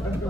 가게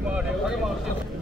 말이에요. 가게 말이에요.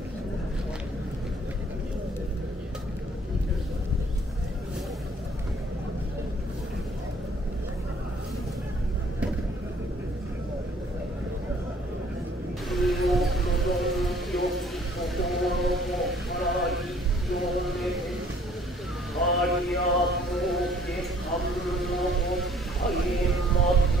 I'm oh, mob.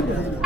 mesmo.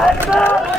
Let's go!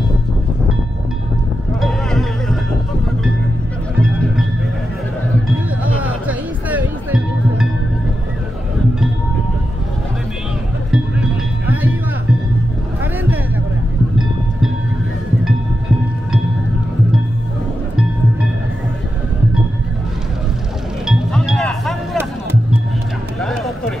করে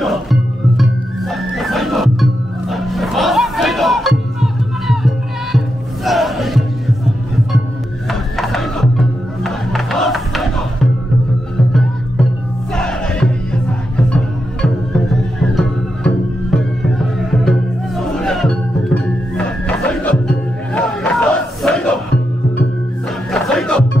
サイト